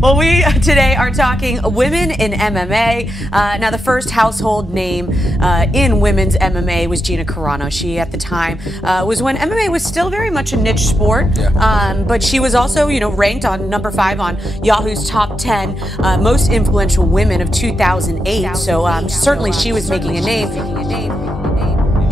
Well, we today are talking women in MMA. Uh, now, the first household name uh, in women's MMA was Gina Carano. She, at the time, uh, was when MMA was still very much a niche sport. Yeah. Um, but she was also, you know, ranked on number five on Yahoo's top 10 uh, most influential women of 2008. So um, certainly she was making a name.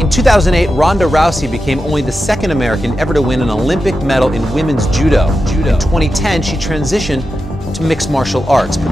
In 2008, Ronda Rousey became only the second American ever to win an Olympic medal in women's judo. judo. In 2010, she transitioned to mixed martial arts. The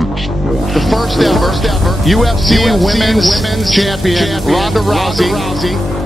first ever, first ever UFC, UFC women's, women's champion, champion Ronda, Rousey. Ronda Rousey.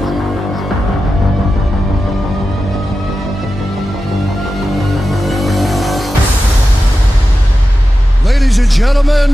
Ladies and gentlemen,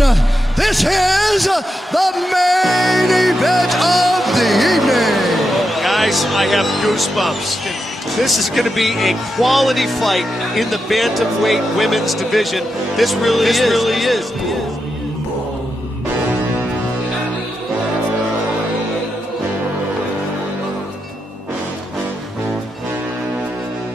this is the main event of the evening. Guys, I have goosebumps. This is going to be a quality fight in the bantamweight women's division. This really this is. really is.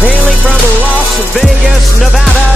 Hailing from Las Vegas, Nevada,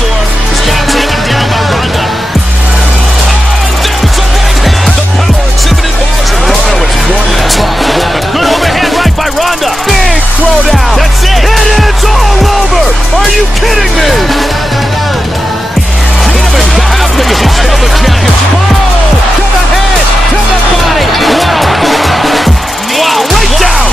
forth. He's got taken down by